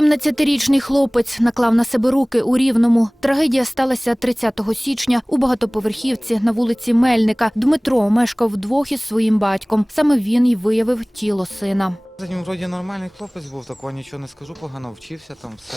17-річний хлопець наклав на себе руки у Рівному. Трагедія сталася 30 січня у багатоповерхівці на вулиці Мельника. Дмитро мешкав вдвох із своїм батьком. Саме він й виявив тіло сина. За ним вроді нормальний хлопець був, такого нічого не скажу, погано вчився там все.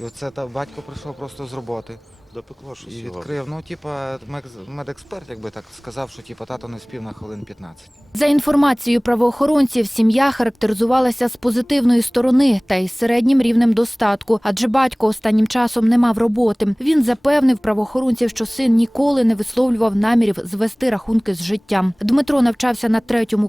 І оце та батько прийшов просто з роботи Допекло щось і його. відкрив. Ну, типа, мек- медексперт, якби так сказав, що типа тато не спів на хвилин 15. За інформацією правоохоронців, сім'я характеризувалася з позитивної сторони та із середнім рівнем достатку, адже батько останнім часом не мав роботи. Він запевнив правоохоронців, що син ніколи не висловлював намірів звести рахунки з життям. Дмитро навчався на третьому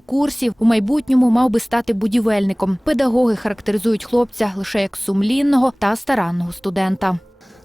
курсі. У майбутньому мав би стати будівельником. Педагоги характеризують хлопця лише як сумлінного та старанного студента.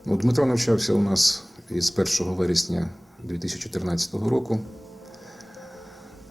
Ну, Дмитро навчався у нас із 1 вересня 2014 року.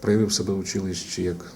Проявив себе в училищі як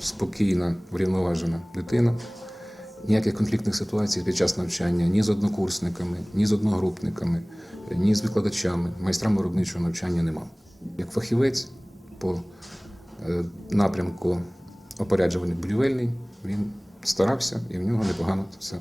спокійна, врівноважена дитина. Ніяких конфліктних ситуацій під час навчання ні з однокурсниками, ні з одногрупниками, ні з викладачами, майстрами виробничого навчання не мав. Як фахівець по е, напрямку опоряджування будівельний, він старався і в нього непогано все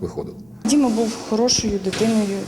виходило. Діма був хорошою дитиною,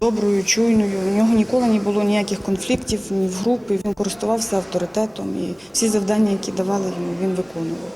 доброю, чуйною. У нього ніколи не було ніяких конфліктів ні в групі. Він користувався авторитетом і всі завдання, які давали йому, він виконував.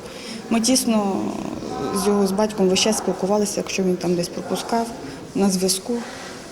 Ми тісно з його з батьком весь час спілкувалися, якщо він там десь пропускав на зв'язку.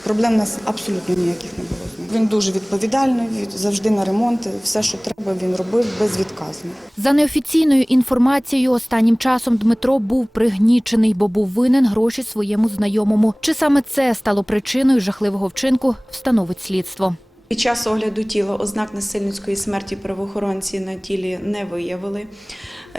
Проблем у нас абсолютно ніяких не було. Він дуже відповідальний, завжди на ремонти. Все, що треба, він робив безвідказно. За неофіційною інформацією, останнім часом Дмитро був пригнічений, бо був винен гроші своєму знайомому. Чи саме це стало причиною жахливого вчинку, встановить слідство. Під час огляду тіла ознак насильницької смерті правоохоронці на тілі не виявили.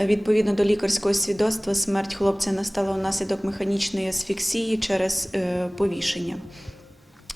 Е, Відповідно до лікарського свідоцтва, смерть хлопця настала внаслідок механічної асфіксії через е, повішення.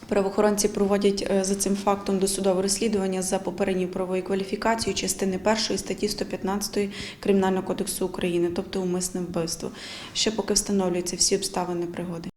Правоохоронці проводять е, за цим фактом досудове розслідування за попередньою правовою кваліфікацією частини 1 статті 115 Кримінального кодексу України, тобто умисне вбивство. Ще поки встановлюються всі обставини пригоди.